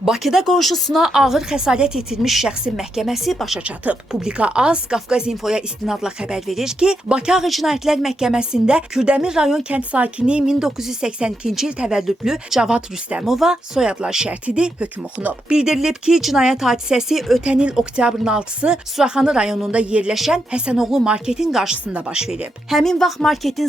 Bakıda qonşusuna ağır xəsarət yetirmiş şəxsin məhkəməsi başa çatıb. Publika Az Qafqaz Infoya istinadla xəbər verir ki, Bakı Ağır Cinayətlər Məhkəməsində Kürdəmir rayon kənd sakini 1982-ci il təvəllüdlü Cavad Rüstəmova soyadlar şərtidir hökm oxunub. Bildirilib ki, cinayət hadisəsi ötən il oktyabrın 6-sı Suraxanı rayonunda yerləşən Həsənoğlu marketin qarşısında baş verib. Həmin vaxt marketin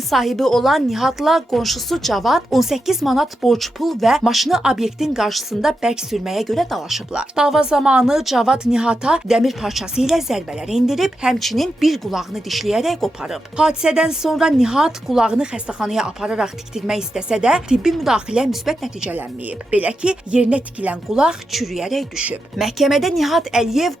sahibi olan Nihatla qonşusu Cavad 18 manat borc pul və maşını obyektin qarşısında bərk sürməyə görə dalaşıblar. Dava zamanı Cavad Nihata dəmir parçası ilə zərbələr endirib, həmçinin bir qulağını dişləyərək qoparıb. Hadisədən sonra Nihat qulağını xəstəxanaya apararaq tikdirmək istəsə də tibbi müdaxilə müsbət nəticələnməyib. Belə ki, yerinə tikilən qulaq çürüyərək düşüb. Məhkəmədə Nihat Əliyev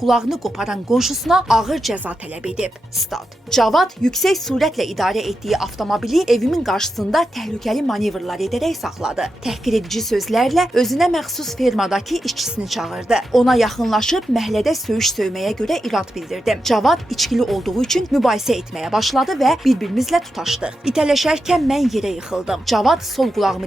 qulağını qoparan qonşusuna ağır cəza tələb edib. Stat. Cavad yüksək sürətlə idarə etdiyi avtomobili evimin qarşısında təhlükəli manevrlar edərək saxladı. Təhqir edici sözlərlə özünə məxsus fermadakı işçisini çağırdı. Ona yaxınlaşıb məhəllədə söyüş söyməyə görə irad bildirdim. Cavad içkili olduğu üçün mübahisə etməyə başladı və bir-birimizlə tutaşdıq. İtələşərkən mən yerə yıxıldım. Cavad sol qulağımı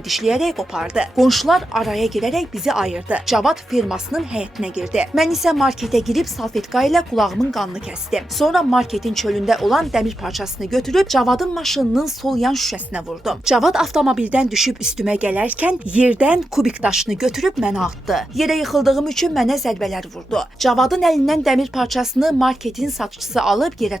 dişləyərək qopardı. Qonşular araya girərək bizi ayırdı. Cavad firmasının həyətinə girdi. Mən isə marketə girib salfetka ilə qulağımın qanını kəsdim. Sonra marketin çölündə olan dəmir parçasını götürüb Cavadın maşınının sol yan şüşəsinə vurdum. Cavad avtomobildən düşüb üstümə gələrkən yerdən kubik daşını götürüb mənə atdı. Yerə yıxıldığım üçün mənə zərbələr vurdu. Cavadın əlindən dəmir parçasını marketin satıcısı alıb yerə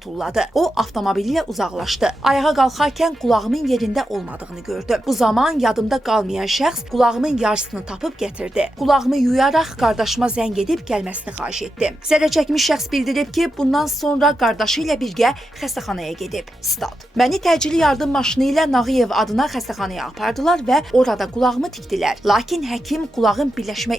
tulladı. O avtomobili ilə uzaqlaşdı. Ayağa qalxarkən qulağımın yerində olmadığını gördüm. Bu zaman yadımda qalmayan şəxs qulağımın yarısını tapıb gətirdi. Qulağımı yuyaraq qardaşıma zəng edib gəlməsini xahiş etdim. Zərər çəkmiş şəxs bildirib ki, bundan sonra qardaşı ilə birgə xəstəxanaya gedib. Stat. Məni təcili yardım maşını ilə Nağıyev adına xəstəxanaya apardılar və orada qulağımı tikdilər. Lakin həkim qulağın birləşmə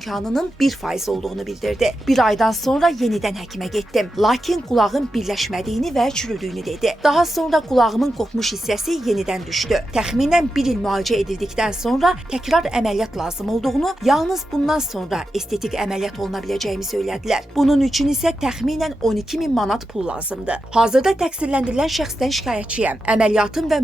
imkanının 1% olduğunu bildirdi. Bir aydan sonra yenidən həkimə getdim. Lakin qulağın birləşmədiyini və çürüdüyünü dedi. Daha sonra qulağımın qopmuş hissəsi yenidən düşdü. Təxminən 1 il müalicə edildikdən sonra təkrar əməliyyat lazım olduğunu, yalnız bundan sonra estetik əməliyyat oluna biləcəyimi söylədilər. Bunun üçün isə təxminən 12 min manat pul lazımdır. Hazırda təqsirləndirilən şəxsdən şikayətçiyəm. Əməliyyatım və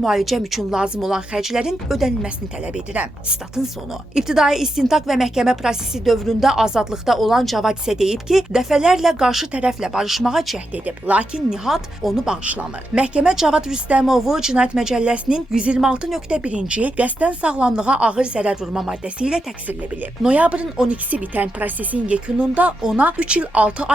müalicəm üçün lazım olan xərclərin ödənilməsini tələb edirəm. Statın sonu. İbtidai istintaq və məhkəmə prosesi dövründə azadlıqda olan Cavad isə deyib ki, dəfələrlə qarşı tərəflə barışmağa cəhd edib, lakin Nihat onu bağışlamır. Məhkəmə Cavad Rüstəmovu Cinayət Məcəlləsinin 126.1-ci qəsdən sağlamlığa ağır zərər vurma maddəsi ilə təqsirli bilib. Noyabrın 12-si bitən prosesin yekununda ona 3 il 6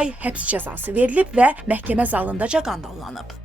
ay həbs cəzası verilib və məhkəmə zalındaca qandallanıb.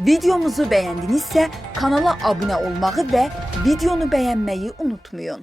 Videomuzu bəyəndinizsə kanala abunə olmağı və videonu bəyənməyi unutmayın.